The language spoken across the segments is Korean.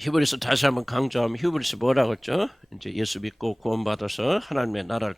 히브리서 다시 한번 강조하면 히브리서 뭐라고 했죠? 이제 예수 믿고 구원받아서 하나님의 나라를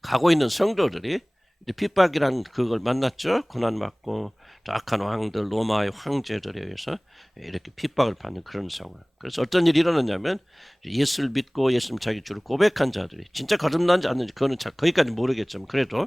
가고 있는 성도들이 이제 핍박이란 그걸 만났죠. 고난 받고 또 악한 왕들, 로마의 황제들에 의해서 이렇게 핍박을 받는 그런 상황. 그래서 어떤 일이 일어났냐면 예수를 믿고 예수님 자기 주를 고백한 자들이 진짜 거듭난지 않는지 그거는 잘 거기까지 모르겠지만 그래도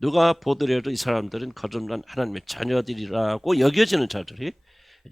누가 보더라도 이 사람들은 거듭난 하나님의 자녀들이라고 여겨지는 자들이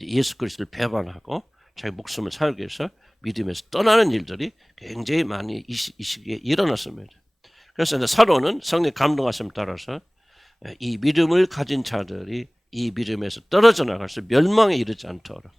예수 그리스도를 배반하고 자기 목숨을 살기 위해서 믿음에서 떠나는 일들이 굉장히 많이 이, 시, 이 시기에 일어났습니다. 그래서 이제 사도는 성령 감동하심 따라서 이 믿음을 가진 자들이 이 믿음에서 떨어져 나가서 멸망에 이르지 않도록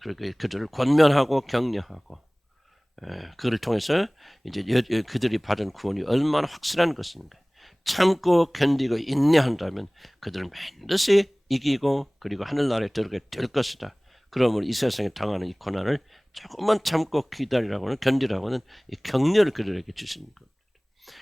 그렇게 그들을 권면하고 격려하고 그를 통해서 이제 그들이 받은 구원이 얼마나 확실한 것인가 참고 견디고 인내한다면 그들은 반드시 이기고 그리고 하늘나라에 들어가게 될 것이다. 그러면 이 세상에 당하는 이 고난을 조금만 참고 기다리라고는 견디라고는 이 격려를 그들에게 주시는 겁니다.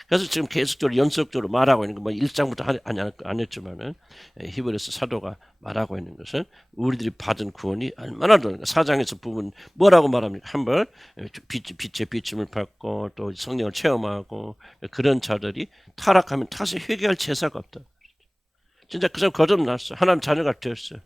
그래서 지금 계속적으로 연속적으로 말하고 있는 거뭐 1장부터 안, 안 했지만은 히브리서 사도가 말하고 있는 것은 우리들이 받은 구원이 얼마나 되는가. 사장에서 부분 뭐라고 말합니까? 한번 빛, 빛의 비침을 받고 또 성령을 체험하고 그런 자들이 타락하면 다시 회개할 제사가 없다. 진짜 그 사람 거듭났어. 하나님 자녀가 되었어요.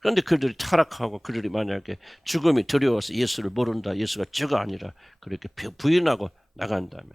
그런데 그들이 타락하고 그들이 만약에 죽음이 두려워서 예수를 모른다. 예수가 죄가 아니라 그렇게 부인하고 나간다면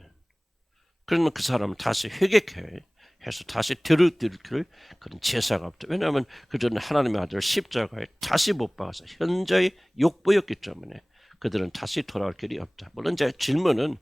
그러면 그 사람은 다시 회개해 해서 다시 들을 들을 그런 제사가 없다. 왜냐하면 그들은 하나님의 아들 십자가에 다시 못 박아서 현재의 욕보였기 때문에 그들은 다시 돌아올 길이 없다. 물론 제 질문은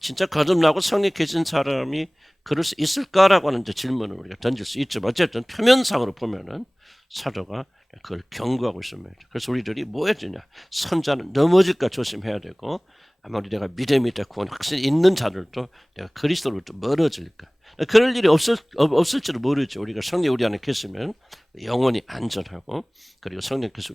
진짜 거듭나고 성령 계신 사람이 그럴 수 있을까라고 하는 질문을 우리가 던질 수 있지만 어쨌든 표면상으로 보면은 사도가 그걸 경고하고 있습니다. 그래서 우리들이 뭐 해야 되냐? 선자는 넘어질까 조심해야 되고 아무리 내가 믿음이 구원 확실히 있는 자들도 내가 그리스도로부터 멀어질까? 그럴 일이 없을 없을지도 모르죠. 우리가 성령 우리 안에 계시면 영원히 안전하고 그리고 성령께서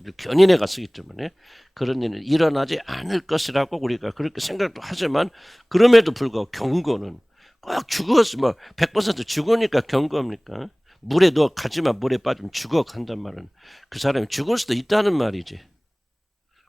우리를 견인해 갔기 때문에 그런 일은 일어나지 않을 것이라고 우리가 그렇게 생각도 하지만 그럼에도 불구하고 경고는 꼭 죽었어 뭐100% 죽으니까 경고합니까? 물에 너 가지만 물에 빠지면 죽어 간단 말은 그 사람이 죽을 수도 있다는 말이지.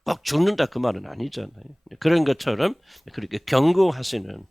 꼭 죽는다 그 말은 아니잖아요. 그런 것처럼 그렇게 경고하시는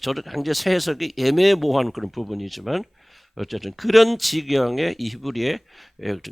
저도 굉장히 새 해석이 애매모호한 그런 부분이지만 어쨌든 그런 지경의 이브리의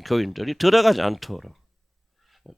교인들이 들어가지 않도록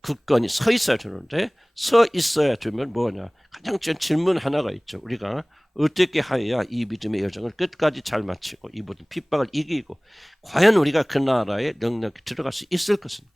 굳건히 서 있어야 되는데 서 있어야 되면 뭐냐 가장 질문 하나가 있죠. 우리가 어떻게 하여야 이 믿음의 여정을 끝까지 잘 마치고 이 모든 핍박을 이기고 과연 우리가 그 나라에 넉넉히 들어갈 수 있을 것인가?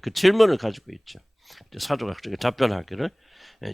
그 질문을 가지고 있죠. 사도가 그렇게 답변하기를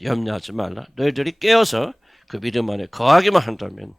염려하지 말라. 너희들이 깨어서 그 믿음 안에 거하기만 한다면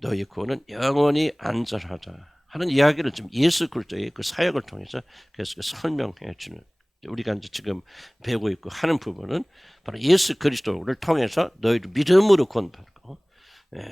너희 구원은 영원히 안전하다 하는 이야기를 좀 예수 그리스도의 그 사역을 통해서 계속 설명해 주는 우리가 이제 지금 배우고 있고 하는 부분은 바로 예수 그리스도를 통해서 너희도 믿음으로 구원받고 예,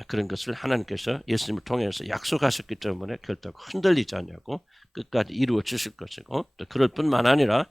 그런 것을 하나님께서 예수님을 통해서 약속하셨기 때문에 결코 흔들리지 않냐고 끝까지 이루어 주실 것이고 또 그럴 뿐만 아니라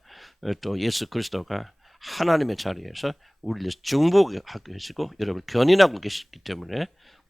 또 예수 그리스도가 하나님의 자리에서 우리를 중보하고 계시고 여러분 견인하고 계시기 때문에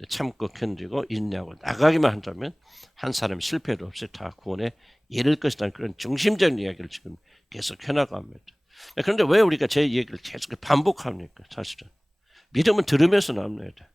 참고 견디고 인내하고 나가기만 한다면 한 사람 실패도 없이 다 구원에 이를 것이라는 그런 중심적인 이야기를 지금 계속 해나갑니다. 그런데 왜 우리가 제 얘기를 계속 반복합니까? 사실은 믿음은 들으면서 납니다.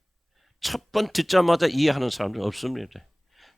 첫 번 듣자마자 이해하는 사람들은 없습니다.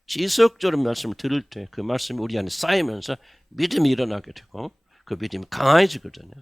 지속적으로 말씀을 들을 때 그 말씀이 우리 안에 쌓이면서 믿음이 일어나게 되고 그 믿음이 강해지거든요.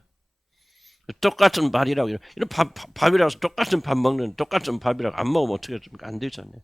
똑같은 밥이라고 이런 밥, 밥이라고 똑같은 밥 먹는 똑같은 밥이라고 안 먹으면 어떻게 됩니까? 안 되잖아요.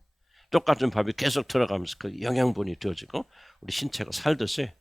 똑같은 밥이 계속 들어가면서 그 영양분이 되어지고 우리 신체가 살듯이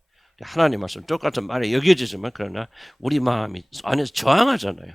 하나님 말씀 똑같은 말에 여겨지지만 그러나 우리 마음이 안에서 저항하잖아요.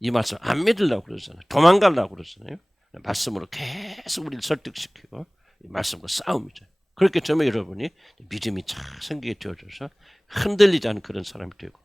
이 말씀 안 믿으려고 그러잖아요. 도망가려고 그러잖아요. 말씀으로 계속 우리를 설득시키고 말씀과 싸움이죠. 그렇게 되면 여러분이 믿음이 잘 생기게 되어져서 흔들리지 않은 그런 사람이 되고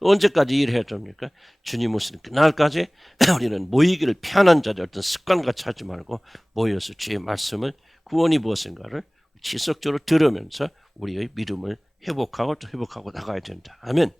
언제까지 일해야 됩니까? 주님 오시는 그날까지 우리는 모이기를 피하는 자들 어떤 습관같이 하지 말고 모여서 주의 말씀을 구원이 무엇인가를 지속적으로 들으면서 우리의 믿음을 회복하고 또 회복하고 나가야 된다. 아멘.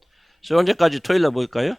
그래서 언제까지 토요일 날 모일까요?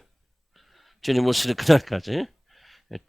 주님 오시는 그날까지.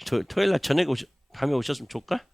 토, 요일 날 저녁에 오시, 밤에 오셨으면 좋을까?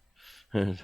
예,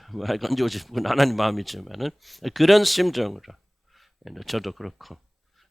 언제 오실지 하나님 마음이지만은 그런 심정으로 저도 그렇고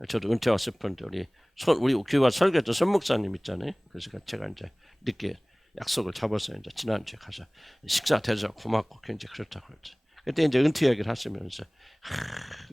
저도 은퇴하고 싶은데 우리 손 우리 교회 설교했던 선목사님 있잖아요. 그래서 제가 이제 늦게 약속을 잡아서 이제 지난주에 가서 식사 대접 고맙고 굉장히 그렇다고 그랬죠. 그때 이제 은퇴 이야기를 하시면서 하,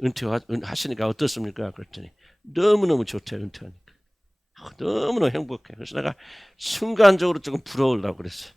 은퇴 하시니까 어떻습니까? 그랬더니 너무너무 좋대요. 은퇴하니까. 아, 너무너무 행복해. 그래서 내가 순간적으로 조금 부러우려고 그랬어.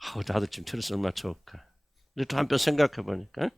아, 나도 지금 저래서 얼마나 좋을까. 근데 또 한편 생각해 보니까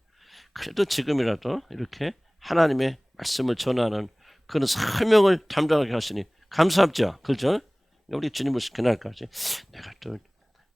그래도 지금이라도 이렇게 하나님의 말씀을 전하는 그런 사명을 담당하게 하시니 감사합죠. 그죠? 우리 주님 모습 그날까지 내가 또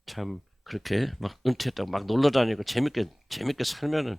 참 그렇게 막 은퇴했다고 막 놀러 다니고 재밌게 재밌게 살면은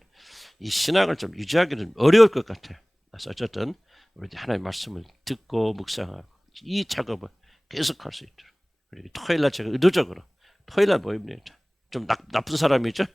이 신앙을 좀 유지하기는 어려울 것 같아요. 그래서 어쨌든 우리 하나님의 말씀을 듣고 묵상하고 이 작업을 계속할 수 있도록 그리고 토요일 날 제가 의도적으로 토요일 날 모입니다. 좀 나, 나쁜 사람이죠?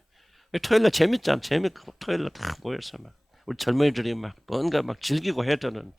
토요일 날 재밌잖아. 재밌고 토요일 날 다 모여서 막 우리 젊은이들이 막 뭔가 막 즐기고 해야 되는데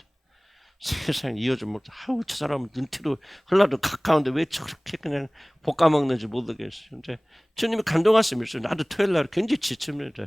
세상 이어져 못 아우 저 사람은 눈티로 흘러도 가까운데 왜 저렇게 그냥 볶아 먹는지 모르겠어요. 이제 주님이 감동하시면 있어요. 나도 토요일 날 굉장히 지칩니다.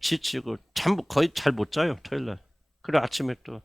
지치고 잠 거의 잘 못 자요 토요일 날. 그래 아침에 또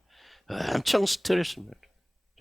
엄청 스트레스입니다.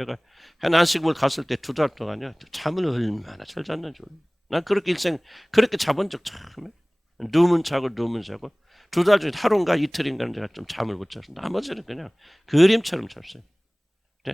제가 한 안식을 갔을 때 두 달 동안요 잠을 얼마나 잘 잤는지 난 그렇게 일생 그렇게 자본 적 처음에 누우면 자고 누우면 자고 두 달 중에 하루인가 이틀인가는 제가 좀 잠을 못 자서 나머지는 그냥 그림처럼 잤어요.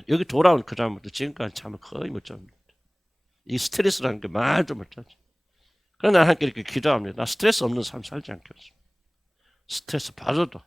여기 돌아온 그 다음부터 지금까지 잠을 거의 못 잡니다. 이 스트레스라는 게 말도 못 하지. 그러나 하나님께 이렇게 기도합니다. 나 스트레스 없는 삶 살지 않겠습니다. 스트레스 받아도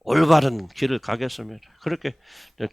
올바른 길을 가겠습니다. 그렇게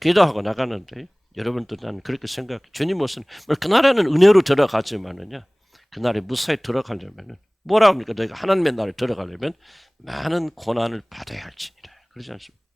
기도하고 나가는데 여러분도 나는 그렇게 생각해. 주님 모습은 그날에는 은혜로 들어가지만은요. 그날에 무사히 들어가려면은 뭐라 합니까? 너희가 하나님의 나라에 들어가려면 많은 고난을 받아야 할지니라. 그러지 않습니까?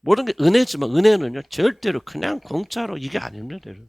모든 게 은혜지만 은혜는요 절대로 그냥 공짜로 이게 아닙니다, 여러분.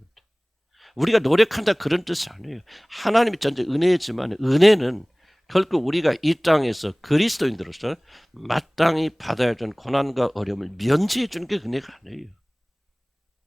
우리가 노력한다 그런 뜻이 아니에요. 하나님이 전제 은혜지만 은혜는 결국 우리가 이 땅에서 그리스도인들로서 마땅히 받아야 되는 고난과 어려움을 면제해 주는 게 은혜가 아니에요.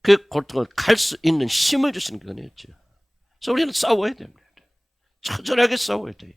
그 고통을 갈 수 있는 힘을 주시는 게 은혜죠. 그래서 우리는 싸워야 됩니다. 처절하게 싸워야 돼요.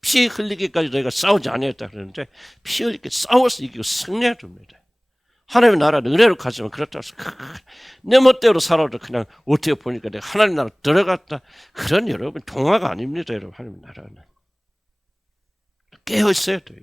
피 흘리기까지 너희가 싸우지 않았다 그러는데 피 흘리기 싸워서 이기고 승리해야 됩니다. 하나님의 나라는 은혜로 가지만 그렇다고 해서 내 멋대로 살아도 그냥 어떻게 보니까 내가 하나님 나라 들어갔다. 그런 여러분 동화가 아닙니다. 여러분 하나님 나라는. 깨어 있어야 돼요.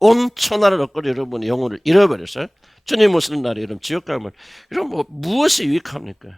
온 천하를 얻고 여러분의 영혼을 잃어버렸어요. 주님 오시는 날에 여러분 지옥 가면 이런 뭐 무엇이 유익합니까?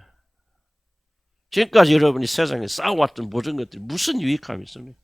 지금까지 여러분이 세상에 쌓아왔던 모든 것들이 무슨 유익함이 있습니까?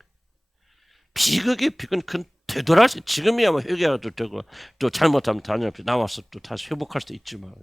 비극의 비극은 큰 되돌아갈 수 지금이야 뭐 회개해도 되고 또 잘못하면 다른 앞에 나와서 또 다시 회복할 수도 있지만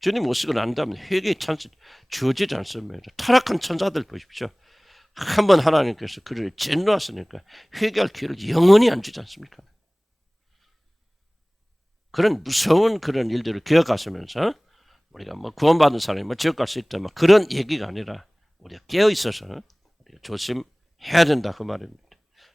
주님 오시고 난 다음에 회개의 찬스 주어지지 않습니다. 타락한 천사들 보십시오. 한 번 하나님께서 그를 진노하시니까 회개할 기회를 영원히 안 주지 않습니까? 그런 무서운 그런 일들을 기억하시면서 우리가 뭐 구원받은 사람이 뭐 지옥 갈 수 있다 뭐 그런 얘기가 아니라 우리가 깨어 있어서 우리가 조심해야 된다 그 말입니다.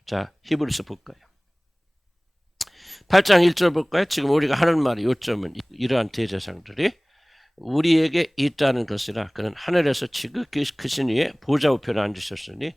자 히브리서 볼까요? 8장 1절 볼까요? 지금 우리가 하는 말의 요점은 이러한 대제사장들이 우리에게 있다는 것이라 그는 하늘에서 지극히 크신 위에 보좌 우편에 앉으셨으니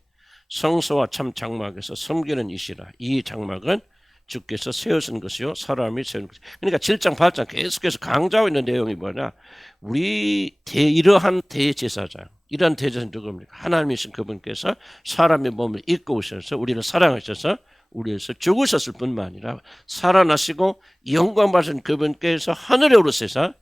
성소와 참 장막에서 섬기는 이시라 이 장막은 주께서 세우신 것이요 사람이 세운 것. 그러니까 7장 8장 계속해서 강조하고 있는 내용이 뭐냐? 우리 대 이러한 대제사장 이런 대제사장 누굽니까? 하나님이신 그분께서 사람의 몸을 입고 오셔서 우리를 사랑하셔서 우리에서 죽으셨을 뿐만 아니라 살아나시고 영광 받으신 그분께서 하늘에 오르셔서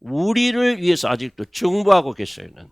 우리를 위해서 아직도 중보하고 계시는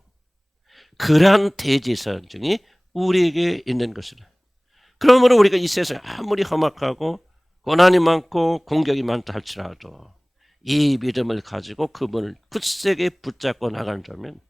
그러한 대제사장이 우리에게 있는 것이다. 그러므로 우리가 이 세상에 아무리 험악하고 고난이 많고 공격이 많다 할지라도 이 믿음을 가지고 그분을 굳세게 붙잡고 나간다면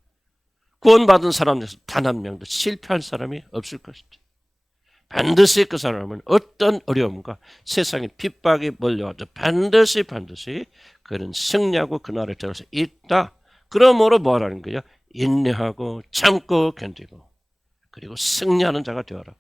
구원받은 사람 중에서 단 한 명도 실패한 사람이 없을 것이죠. 반드시 그 사람은 어떤 어려움과 세상의 핍박이 몰려와도 반드시 반드시 그는 승리하고 그날에 들어서 있다. 그러므로 뭐라는 거예요? 인내하고 참고 견디고 그리고 승리하는 자가 되어라.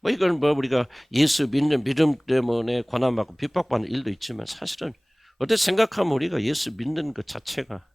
뭐 이건 뭐 우리가 예수 믿는 믿음 때문에 고난받고 핍박받는 일도 있지만 사실은 어떻게 생각하면 우리가 예수 믿는 것 자체가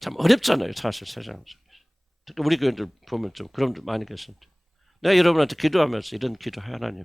참 어렵잖아요. 사실 세상 속에서. 특히 우리 교회들 보면 좀 그런 분 많이 계십니다. 내가 여러분한테 기도하면서 이런 기도 하나님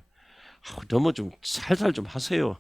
너무 좀 살살 좀 하세요.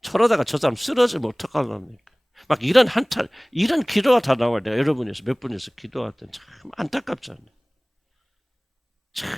저러다가 저 사람 쓰러지면 어떡하랍니까? 막 이런 한타, 이런 기도가 다 나와요. 내가 여러분에서 몇 분에서 기도하던 참 안타깝잖아요. 참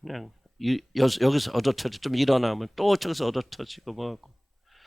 그냥 이, 여, 여기서 얻어터지 좀 일어나면 또 저기서 얻어터지고 뭐하고.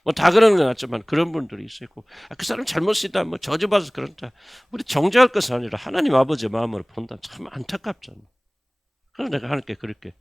뭐 다 그런 건 같지만 그런 분들이 있고. 아, 그 사람 잘못이다 뭐 저주받아서 그런다. 우리 정죄할 것은 아니라 하나님 아버지의 마음으로 본다. 참 안타깝잖아요. 그래서 내가 하나님께 그렇게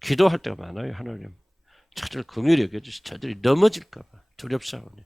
기도할 때가 많아요 하나님. 저들 긍휼히 여겨주시 저들이 넘어질까 봐 두렵사오니.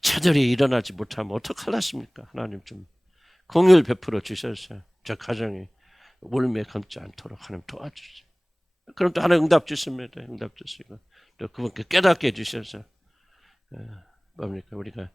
저들이 일어나지 못하면 어떡하겠습니까? 하나님 좀 긍휼 베풀어 주셔서 저 가정이 울매 감지 않도록 하나님 도와주세요. 그럼 또 하나님 응답 주십니다. 응답 주시고 또 그분께 깨닫게 해주셔서 어, 뭡니까 우리가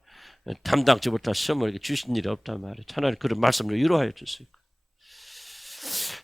담당치 못한 시험을 이렇게 주신 일이 없단 말이에요. 하나님 그런 말씀을 위로하여 주시고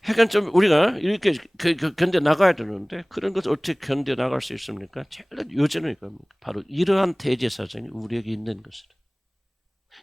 하여간 좀 우리가 이렇게 그- 그 견뎌 나가야 되는데 그런 것을 어떻게 견뎌 나갈 수 있습니까? 제일 요지는 이겁니다. 바로 이러한 대제사장이 우리에게 있는 것이다.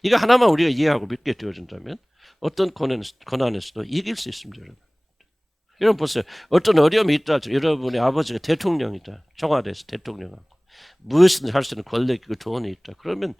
이거 하나만 우리가 이해하고 믿게 되어진다면 어떤 고난에서, 고난에서도 이길 수 있습니다, 여러분. 여러분 보세요. 어떤 어려움이 있다. 여러분의 아버지가 대통령이다. 청와대에서 대통령하고 무엇이든 할 수 있는 권력이 그 돈이 있다. 그러면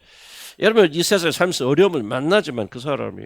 여러분 이 세상에 살면서 어려움을 만나지만 그 사람이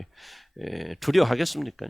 에, 두려워하겠습니까?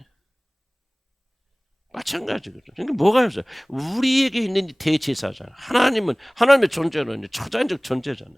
마찬가지거든요. 그러니까 뭐가 있어요? 우리에게 있는 이 대제사장. 하나님은 하나님의 존재는 초자연적 존재잖아요.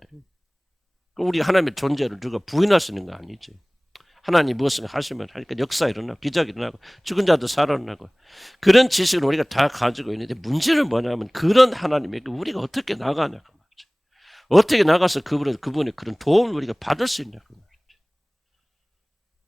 우리 하나님의 존재를 누가 부인할 수 있는 거 아니지. 하나님 무엇을 하시면 하니까 역사 일어나고 기적이 일어나고 죽은 자도 살아나고 그런 지식을 우리가 다 가지고 있는데 문제는 뭐냐면 그런 하나님에게 우리가 어떻게 나가냐 그 말이죠. 어떻게 나가서 그분의 그분의 그런 도움을 우리가 받을 수 있냐 그 말이죠.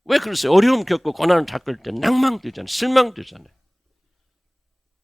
왜 그러세요? 어려움 겪고 고난을 겪을 때 낭망되잖아요. 실망되잖아요.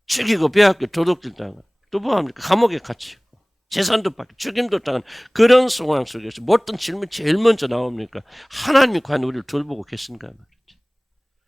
죽이고 빼앗겨 도둑질 당하고 또 뭐합니까? 감옥에 갇히고 재산도 받고 죽임도 당한 그런 상황 속에서 뭐 어떤 질문이 제일 먼저 나옵니까? 하나님이 과연 우리를 돌보고 계신가 말이지.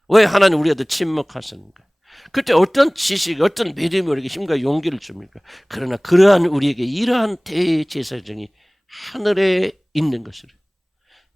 왜 하나님 우리한테 침묵하셨는가? 그때 어떤 지식, 어떤 믿음이 우리에게 힘과 용기를 줍니까? 그러나 그러한 우리에게 이러한 대제사장이 하늘에 있는 것을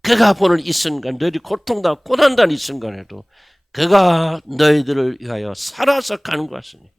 그가 보는 이 순간 너희들이 고통당하고 고난다는 이 순간에도 그가 너희들을 위하여 살아서 가는 것이니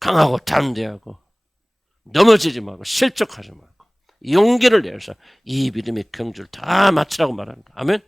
강하고 담대하고 넘어지지 말고 실족하지 말고 용기를 내서 이 믿음의 경주를 다 마치라고 말합니다. 아멘.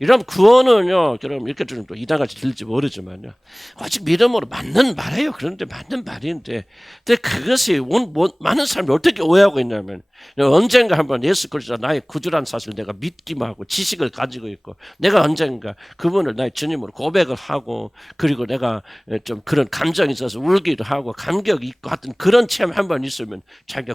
이런 구원은요, 여러분 이렇게 좀 또 이단같이 들릴지 모르지만요, 아직 믿음으로 맞는 말이에요. 그런데 맞는 말인데, 근데 그것이 온, 뭐, 많은 사람이 어떻게 오해하고 있냐면, 언젠가 한번 예수 그리스도 나의 구주란 사실 내가 믿기만 하고 지식을 가지고 있고, 내가 언젠가 그분을 나의 주님으로 고백을 하고, 그리고 내가 좀 그런 감정이 있어서 울기도 하고, 감격이 있고, 하여튼 그런 체험 한 번 있으면 자기가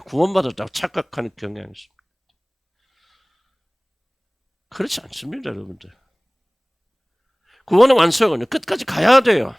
구원받았다고 착각하는 경향이 있습니다. 그렇지 않습니다, 여러분들. 구원의 완성은 끝까지 가야 돼요.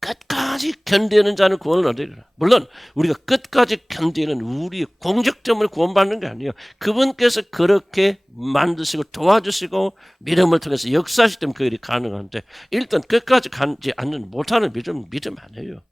끝까지 견디는 자는 구원을 얻으리라. 물론 우리가 끝까지 견디는 우리의 공적 때문에 구원받는 게 아니에요. 그분께서 그렇게 만드시고 도와주시고 믿음을 통해서 역사하시기 때문에 그 일이 가능한데 일단 끝까지 가지 않는 못하는 믿음 믿음 아니에요.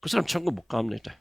그 사람 천국 못 갑니다.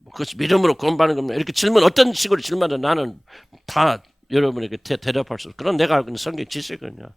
뭐 그것이 믿음으로 구원받는 겁니다. 이렇게 질문 어떤 식으로 질문하든 나는 다 여러분에게 대, 답할 수 없어. 그런 내가 알고 있는 성경 지식은요.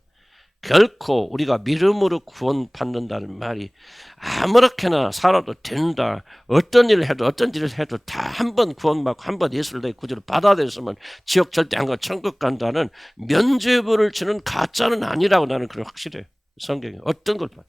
결코 우리가 믿음으로 구원받는다는 말이 아무렇게나 살아도 된다. 어떤 일을 해도 어떤 일을 해도 다 한 번 구원받고 한 번 예수를 내 구주를 받아들였으면 지옥 절대 안 가 천국 간다는 면죄부를 주는 가짜는 아니라고 나는 그런 확실해. 성경에 어떤 걸 봐도.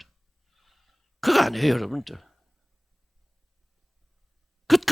그거 아니에요 여러분들.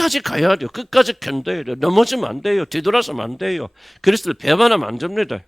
끝까지 가야 돼요. 끝까지 견뎌야 돼요. 넘어지면 안 돼요. 뒤돌아서면 안 돼요. 그리스도를 배반하면 안 됩니다.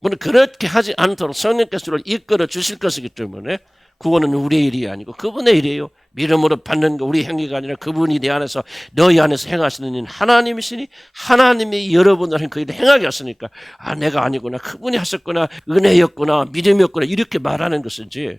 물론 그렇게 하지 않도록 성령께서 를 이끌어 주실 것이기 때문에 구원은 우리의 일이 아니고 그분의 일이에요. 믿음으로 받는 거 우리 행위가 아니라 그분이 내 안에서 너희 안에서 행하시는 일 하나님이시니 하나님이 여러분들 그 일을 행하게 하시니까 아 내가 아니구나 그분이 하셨구나 은혜였구나 믿음이었구나 이렇게 말하는 것이지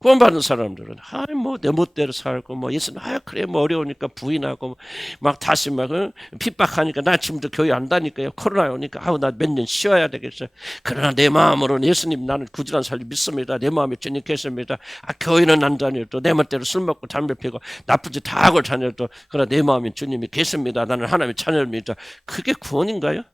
구원받는 사람들은 아이 뭐내 멋대로 살고 뭐 예수는 아 그래 뭐 어려우니까 부인하고 막 다시 막 어? 핍박하니까 나 지금도 교회 안 다니까요. 코로나 오니까 아우 나 몇 년 쉬어야 되겠어. 그러나 내 마음으로는 예수님 나는 구주란 살리 믿습니다. 내 마음에 주님 계십니다. 아 교회는 안 다녀도 내 멋대로 술 먹고 담배 피고 나쁜 짓 다 하고 다녀도 그러나 내 마음에 주님이 계십니다. 나는 하나님의 자녀입니다. 그게 구원인가요?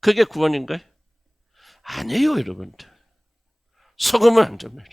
그게 구원인가요? 아니에요 여러분들 속으면 안 됩니다.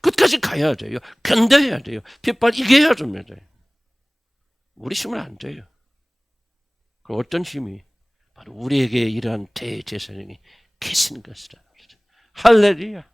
끝까지 가야 돼요. 견뎌야 돼요. 핏발 이겨야 됩니다. 우리 힘은 안 돼요. 그 어떤 힘이 바로 우리에게 이러한 대제사장이 계신 것이라. 할렐루야.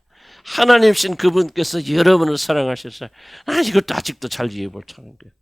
하나님신 그분께서 여러분을 사랑하셔서 아 이것도 아직도 잘 이해 못하는 거예요.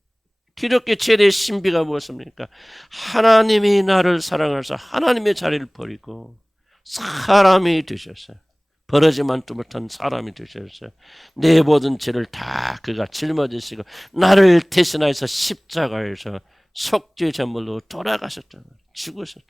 기독교 최대의 신비가 무엇입니까? 하나님이 나를 사랑하셔서 하나님의 자리를 버리고 사람이 되셨어요. 버러지 만도 못한 사람이 되셨어요. 내 모든 죄를 다 그가 짊어지시고 나를 대신하여서 십자가에서 속죄 제물로 돌아가셨잖아요. 죽으셨다.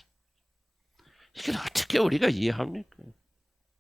이걸 어떻게 우리가 이해합니까?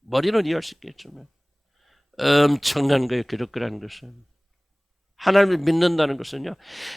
머리는 이해할 수 있겠지만 엄청난 거예요. 기독교라는 것은. 하나님을 믿는다는 것은요.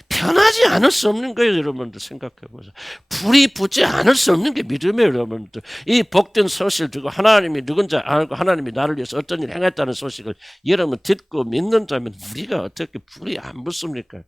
변하지 않을 수 없는 거예요. 여러분들 생각해 보세요. 불이 붙지 않을 수 없는 게 믿음이에요. 여러분들. 이 복된 소식을 듣고 하나님이 누군지 알고 하나님이 나를 위해서 어떤 일을 행했다는 소식을 여러분 듣고 믿는다면 우리가 어떻게 불이 안 붙습니까?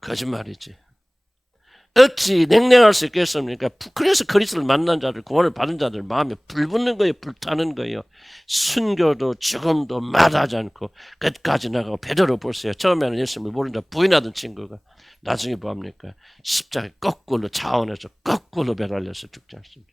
거짓말이지. 어찌 냉랭할 수 있겠습니까? 그래서 그리스도를 만난 자들, 구원을 받은 자들 마음에 불 붙는 거예요. 불타는 거예요. 순교도 죽음도 마다하지 않고 끝까지 나가고 베드로 보세요. 처음에는 예수님을 모른다 부인하던 친구가 나중에 뭐합니까? 십자가에 거꾸로 자원해서 거꾸로 매달려서 죽지 않습니까?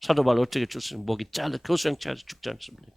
사도 바울 어떻게 죽습니까? 목이 잘려 교수형체해서 죽지 않습니까?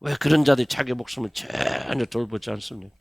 왜 그런 자들이 자기 목숨을 전혀 돌보지 않습니까?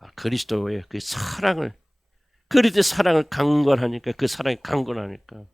아, 그리스도의 그 사랑을 그리스도의 사랑을 강권하니까 그 사랑이 강권하니까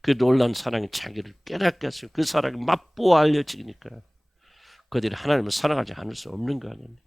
그 놀란 사랑이 자기를 깨닫게 하시고 그 사랑이 맛보아 알려지니까 그들이 하나님을 사랑하지 않을 수 없는 거 아닙니까?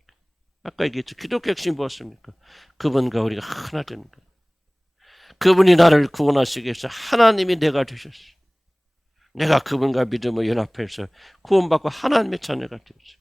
아까 얘기했죠. 기독교 핵심이 무엇입니까? 그분과 우리가 하나 거. 그분이 나를 구원하시기 위해서 하나님이 내가 되셨어요. 내가 그분과 믿음을 연합해서 구원받고 하나님의 자녀가 되었어요.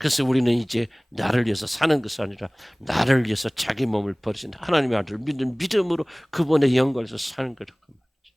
그래서 우리는 이제 나를 위해서 사는 것이 아니라 나를 위해서 자기 몸을 버리신 하나님의 아들을 믿는 믿음으로 그분의 영광에서 사는 거라고 말이죠.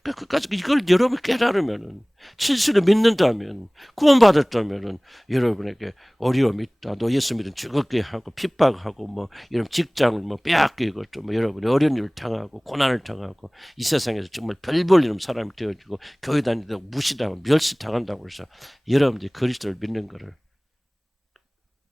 그러니까 끝까지 이걸 여러분 깨달으면은 진실을 믿는다면 구원받았다면은 여러분에게 어려움이 있다. 너 예수 믿으면 죽었게 하고 핍박하고 뭐 이런 직장을 뭐 빼앗기고 또 뭐 여러분이 어려운 일을 당하고 고난을 당하고 이 세상에서 정말 별볼일 없는 사람이 되어지고 교회 다니다가 무시당하고 멸시당한다고 해서 여러분들이 그리스도를 믿는 거를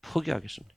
포기하겠습니까?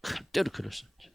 그대로 그랬었죠.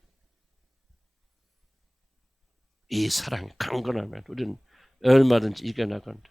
이 사랑이 강건하면 우리는 얼마든지 이겨나간다.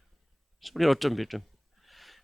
우리는 어떤 믿음?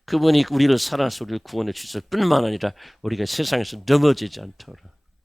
그분이 우리를 살아서 우리를 구원해 주실 뿐만 아니라 우리가 세상에서 넘어지지 않도록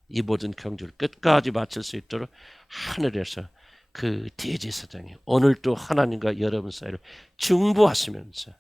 이 모든 경주를 끝까지 마칠 수 있도록 하늘에서 그 대제사장이 오늘도 하나님과 여러분 사이를 중보하시면서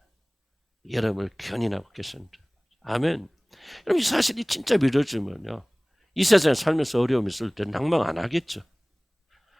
여러분을 견인하고 계십니다. 아멘. 여러분 이 사실이 진짜 믿어지면요. 이 세상에 살면서 어려움이 있을 때 낭망 안 하겠죠.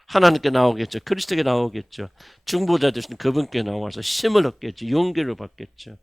하나님께 나오겠죠. 그리스도께 나오겠죠. 중보자 되신 그분께 나와서 힘을 얻겠죠. 용기를 받겠죠.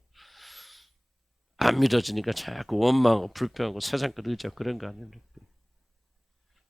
안 믿어지니까 자꾸 원망하고 불평하고 세상 것 의지하고 그런 거 아닙니까?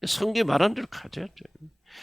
성경 말한 대로 가져야죠.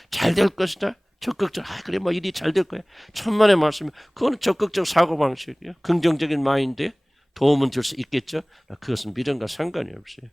잘 될 것이다. 적극적, 아, 그래, 뭐 일이 잘 될 거야. 천만의 말씀이, 그거는 적극적 사고방식이에요. 긍정적인 마인드에 도움은 줄 수 있겠죠. 그것은 믿음과 상관이 없어요.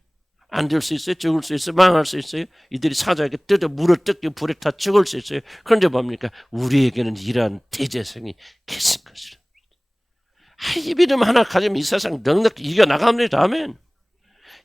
안 될 수 있어요. 죽을 수 있어요. 망할 수 있어요. 이들이 사자에게 뜯어 물어 뜯겨 불에 타 죽을 수 있어요. 그런데 뭡니까? 우리에게는 이러한 대제성이 계신 것이라. 아, 이 믿음 하나 가지면 이 세상 넉넉히 이겨나갑니다. 아멘.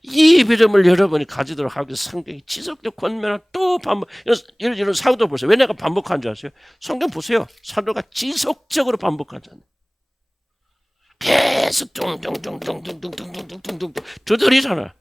이 믿음을 여러분이 가지도록 하기 위해서 성경이 지속적 권면을 또 반복, 이런, 이런 사도도 보세요. 왜 내가 반복한 줄 아세요? 성경 보세요. 사도가 지속적으로 반복하잖아요. 계속 뚱뚱뚱뚱뚱뚱뚱뚱뚱뚱 두드리잖아.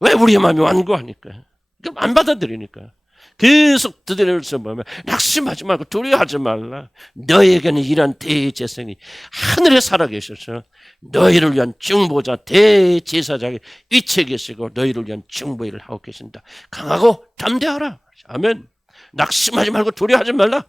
왜 우리의 마음이 완고하니까? 그럼 안 받아들이니까. 계속 두드려서 보면 낙심하지 말고 두려워하지 말라. 너에게는 이런 대제성이 하늘에 살아계셔서 너희를 위한 중보자 대제사장이 위치에 계시고 너희를 위한 중보일을 하고 계신다. 강하고 담대하라. 아멘. 낙심하지 말고 두려워하지 말라.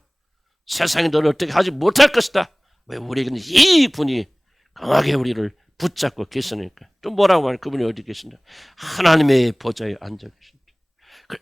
세상이 너를 어떻게 하지 못할 것이다. 왜 우리에게는 이 분이 강하게 우리를 붙잡고 계시니까. 또 뭐라고 하는 그분이 어디 계신다? 하나님의 보좌에 앉아 계신다.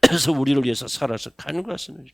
그래서 우리를 위해서 살아서 간구하시는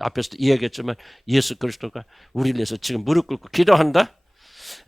앞에서 이야기했지만 예수 그리스도가 우리를 위해서 지금 무릎 꿇고 기도한다?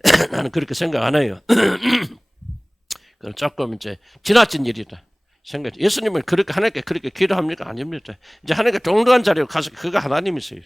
나는 그렇게 생각 안 해요. 그건 조금 이제 지나친 일이다. 생각. 예수님은 그렇게 하나님께 그렇게 기도합니까? 아닙니다. 이제 하나님께 동등한 자리로 가서 그가 하나님이세요.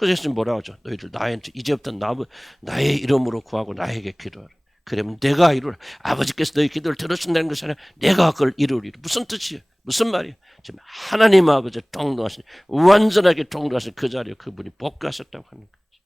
그래서 예수님 뭐라 하죠? 너희들 나한테 이제부터 나, 나의 이름으로 구하고 나에게 기도하라. 그러면 내가 이루라. 아버지께서 너희 기도를 들으신다는 것이 아니라 내가 그걸 이루리라. 무슨 뜻이에요? 무슨 말이에요? 지금 하나님 아버지 동로하신 완전하게 동로하신 그 자리에 그분이 복귀하셨다고 하는 거죠.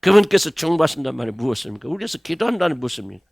그분께서 중보하신단 말이 무엇입니까? 우리에서 기도한다는 무엇입니까?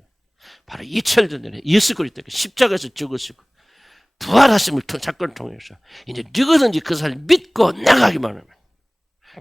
바로 이철전 전에 예수 그리스도가 십자가에서 죽으시고 부활하심을 통- 사건을 통해서 이제 누구든지 그 사람을 믿고 나가기만 하면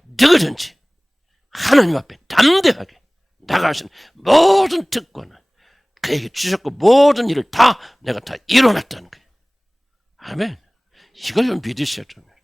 누구든지 하나님 앞에 담대하게 나가신 모든 특권을 그에게 주셨고 모든 일을 다 내가 다 이뤄놨다는 거예요. 아멘. 이걸 좀 믿으셔야 됩니다.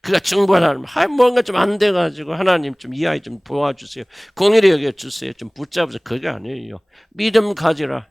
그가 정부하나님, 하 뭔가 좀 안 돼가지고 하나님 좀 이 아이 좀 도와주세요. 공의를 여겨주세요. 좀 붙잡으세요. 그게 아니에요. 믿음 가지라.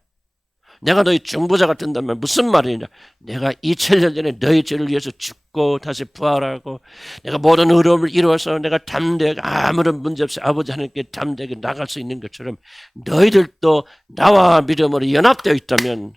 내가 너희 중보자가 된다면 무슨 말이냐? 내가 2000년 전에 너희 죄를 위해서 죽고 다시 부활하고 내가 모든 어려움을 이루어서 내가 담대하게 아무런 문제 없이 아버지 하나님께 담대하게 나갈 수 있는 것처럼 너희들도 나와 믿음으로 연합되어 있다면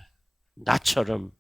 나처럼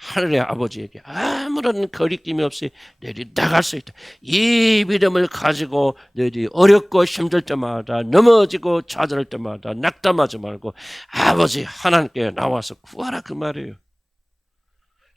하늘의 아버지에게 아무런 거리낌이 없이 너희들이 나갈 수 있다. 이 믿음을 가지고 너희들이 어렵고 힘들 때마다 넘어지고 좌절할 때마다 낙담하지 말고 아버지 하나님께 나와서 구하라 그 말이에요.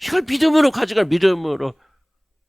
이걸 믿음으로 가져갈 믿음으로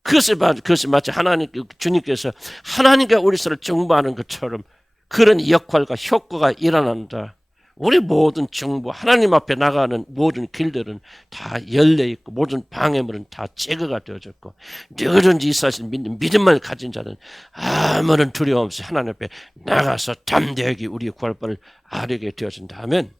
그것이, 마- 그것이 마치 하나님, 주님께서 하나님과 우리 서로 정부하는 것처럼 그런 역할과 효과가 일어난다. 우리 모든 정부, 하나님 앞에 나가는 모든 길들은 다 열려 있고 모든 방해물은 다 제거가 되어졌고 누구든지 이 사실 믿는 믿음을 가진 자는 아무런 두려움 없이 하나님 앞에 나가서 담대하게 우리의 구할 바를 아뢰게 되어진다 하면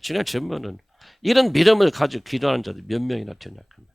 지난 전문은 이런 믿음을 가지고 기도하는 자들 몇 명이나 되냐 그 말.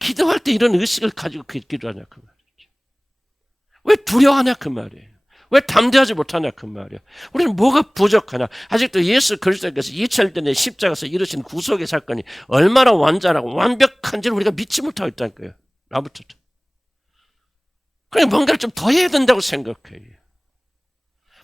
기도할 때 이런 의식을 가지고 기- 기도하냐 그 말이죠. 왜 두려워하냐 그 말이에요. 왜 담대하지 못하냐 그 말이야. 우리는 뭐가 부족하냐. 아직도 예수 그리스도께서 2천 전에 십자가에서 이루신 구속의 사건이 얼마나 완전하고 완벽한지를 우리가 믿지 못하고 있다는 거예요. 나부터. 그냥 뭔가를 좀 더 해야 된다고 생각해요.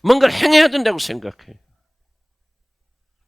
뭔가를 행해야 된다고 생각해요.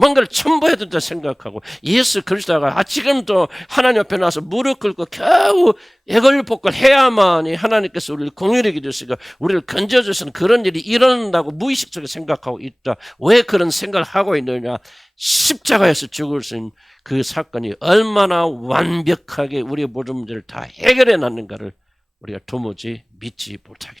뭔가를 첨부해야 된다 생각하고 예수 그리스도가 아, 지금도 하나님 앞에 나와서 무릎 꿇고 겨우 애걸복걸 해야만이 하나님께서 우리를 공유하게 기도시고 우리를 건져주시는 그런 일이 일어난다고 무의식 속에 생각하고 있다. 왜 그런 생각을 하고 있느냐? 십자가에서 죽으신 그 사건이 얼마나 완벽하게 우리의 모든 문제를 다 해결해 놨는가를 우리가 도무지 믿지 못하기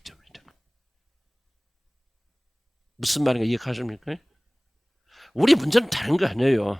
때문이다. 무슨 말인가 이해하십니까? 우리 문제는 다른 거 아니에요.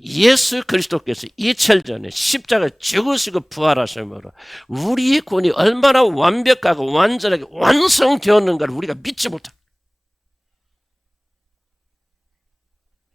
예수 그리스도께서 이철 전에 십자가 죽으시고 부활하심으로 우리의 구원이 얼마나 완벽하고 완전하게 완성되었는가를 우리가 믿지 못합니다.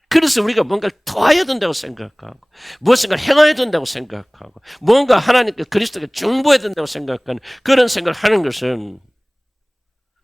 그래서 우리가 뭔가를 더해야 된다고 생각하고 무엇인가 행해야 된다고 생각하고 뭔가 하나님께 그리스도께 중보해야 된다고 생각하는 그런 생각을 하는 것은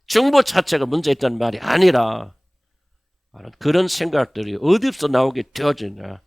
중보 자체가 문제 있다는 말이 아니라 그런 생각들이 어디서 나오게 되어지냐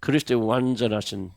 그리스도의 완전하신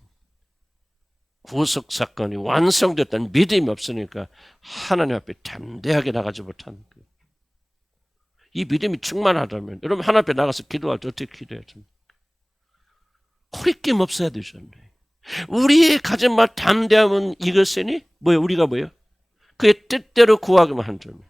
구속 사건이 완성됐다는 믿음이 없으니까 하나님 앞에 담대하게 나가지 못하는 거예요. 이 믿음이 충만하다면 여러분 하나님 앞에 나가서 기도할 때 어떻게 기도해야 됩니까? 허리낌 없어야 되잖아요. 우리의 가진 말 담대함은 이것이니 뭐예요? 우리가 뭐예요? 그의 뜻대로 구하기만 한 점.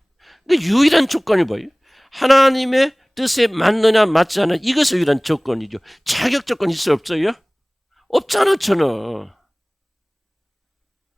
근데 유일한 조건이 뭐예요? 하나님의 뜻에 맞느냐 맞지 않느냐 이것이 유일한 조건이죠. 자격 조건 있어 없어요? 없잖아 저는.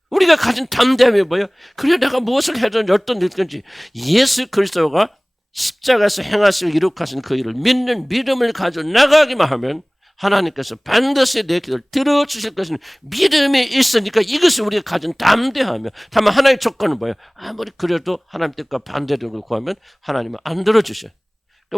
우리가 가진 담대함이 뭐예요? 그래 내가 무엇을 해든 어떤 일든지 예수 그리스도가 십자가에서 행하시고 이룩하신 그 일을 믿는 믿음을 가지고 나가기만 하면 하나님께서 반드시 내 기도를 들어주실 것은 믿음이 있으니까 이것이 우리가 가진 담대하며 다만 하나의 조건은 뭐예요? 아무리 그래도 하나님 뜻과 반대되는 걸 구하면 하나님은 안 들어주셔요.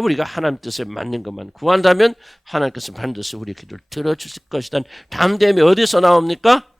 우리가 하나님 뜻에 맞는 것만 구한다면 하나님께서 반드시 우리 기도를 들어주실 것이다. 담대함이 어디서 나옵니까?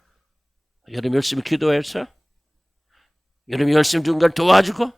여러분 열심히 기도해서 여러분 열심히 누군가를 도와주고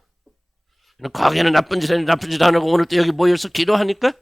과거에는 나쁜 짓 했는데 나쁜 짓 안 하고 오늘 또 여기 모여서 기도하니까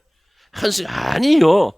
한식 아니요.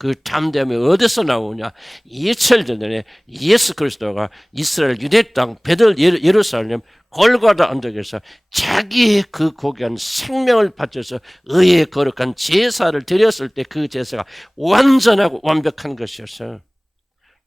그 담대함이 어디서 나오냐? 2천 전에 예수 그리스도가 이스라엘 유대 땅 베들 예루- 예루살렘 골고다 언덕에서 자기의 그 고귀한 생명을 바쳐서 의의 거룩한 제사를 드렸을 때 그 제사가 완전하고 완벽한 것이어서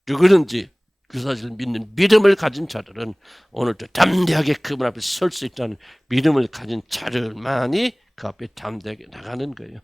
누구든지 그 사실을 믿는 믿음을 가진 자들은 오늘도 담대하게 그분 앞에 설 수 있다는 믿음을 가진 자들만이 그 앞에 담대하게 나가는 거예요.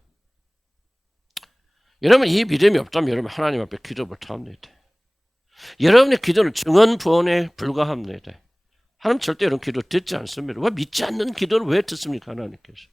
여러분 이 믿음이 없다면 여러분 하나님 앞에 기도 못합니다. 여러분의 기도는 증언 부언에 불과합니다. 하나님 절대 이런 기도 듣지 않습니다. 왜 믿지 않는 기도를 왜 듣습니까 하나님께서?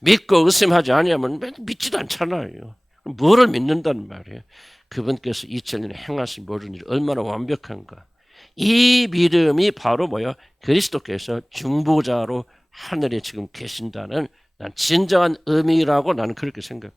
믿고 의심하지 아니하면 믿지도 않잖아요. 뭐를 믿는다는 말이에요? 그분께서 2000년에 행하신 모든 일이 얼마나 완벽한가. 이 믿음이 바로 뭐야? 그리스도께서 중보자로 하늘에 지금 계신다는 난 진정한 의미라고 나는 그렇게 생각해.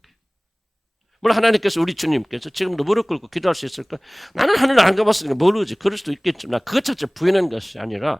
물론 하나님께서 우리 주님께서 지금도 무릎 꿇고 기도할 수 있을까? 나는 하늘 안 가봤으니까 모르지. 그럴 수도 있겠지만 그것 자체 부인하는 것이 아니라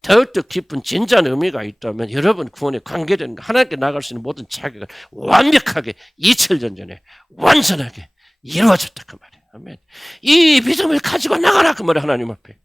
더욱더 깊은 진지한 의미가 있다면 여러분 구원에 관계되는 거 하나님께 나갈 수 있는 모든 자격을 완벽하게 2000년 전에 완전하게 이루어졌다 그 말이에요. 아멘. 이 믿음을 가지고 나가라 그 말이에요. 하나님 앞에.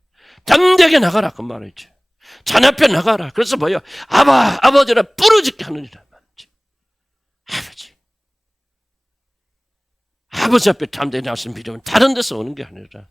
담대하게 나가라 그 말이죠. 자녀 앞에 나가라. 그래서 뭐요? 아바 아버지라 부르짖게 하느니라 말이죠. 아버지. 아버지 앞에 담대히 나선 믿음은 다른 데서 오는 게 아니라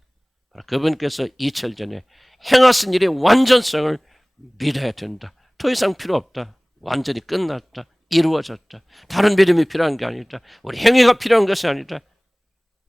그분께서 2000년 전에 행하신 일의 완전성을 믿어야 된다. 더 이상 필요 없다. 완전히 끝났다. 이루어졌다. 다른 믿음이 필요한 게 아니다. 우리 행위가 필요한 것이 아니다.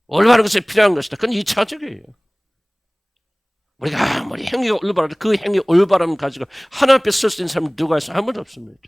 올바른 것이 필요한 것이다. 그건 2차적이에요. 우리가 아무리 행위가 올바라도 그 행위 올바름 가지고 하나님 앞에 설수 있는 사람은 누가 있어? 아무도 없습니다.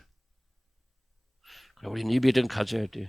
우리는 이 믿음 가져야 돼요.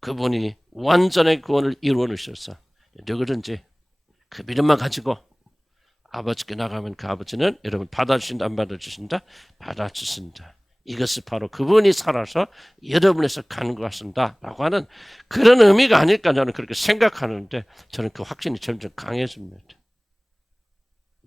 그분이 완전의 구원을 이루어 놓으셨어. 누구든지 그 믿음만 가지고 아버지께 나가면 그 아버지는 여러분 받아주신다 안 받아주신다? 받아주신다. 이것이 바로 그분이 살아서 여러분에서 간구하신다 라고 하는 그런 의미가 아닐까 저는 그렇게 생각하는데 저는 그 확신이 점점 강해집니다.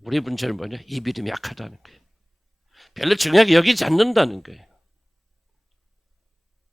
우리 문제는 뭐냐? 이 믿음이 약하다는 거예요. 별로 중요하게 여기지 않는다는 거예요.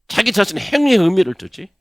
자기 자신의 행위의 의미를 두지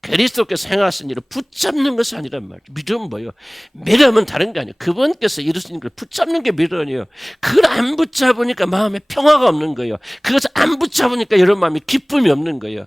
그리스도께서 행하신 일을 붙잡는 것이 아니란 말이에요. 믿음은 뭐예요? 믿음은 다른 게 아니에요. 그분께서 이루신 걸 붙잡는 게 믿음이에요. 그걸 안 붙잡으니까 마음에 평화가 없는 거예요. 그것을 안 붙잡으니까 여러분 마음에 기쁨이 없는 거예요.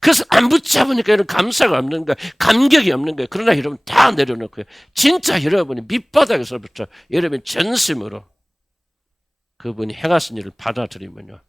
그것을 안 붙잡으니까 여러분 감사가 없는 거예요. 감격이 없는 거예요. 그러나 여러분 다 내려놓고요. 진짜 여러분이 밑바닥에서부터 여러분 전심으로 그분이 행하신 일을 받아들이면요.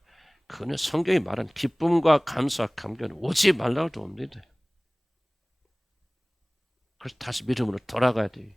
그거는 성경이 말한 기쁨과 감사, 감격은 오지 말라고 도옵니다. 그래서 다시 믿음으로 돌아가야 돼요.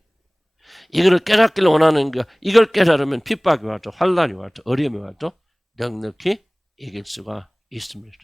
이거를 깨닫기를 원하는 거, 이걸 깨달으면 핍박이 와도 환란이 와도 어려움이 와도 넉넉히 이길 수가 있습니다.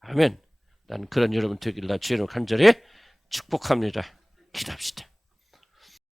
아멘. 난 그런 여러분 되길 나 주로 간절히 축복합니다. 기도합시다.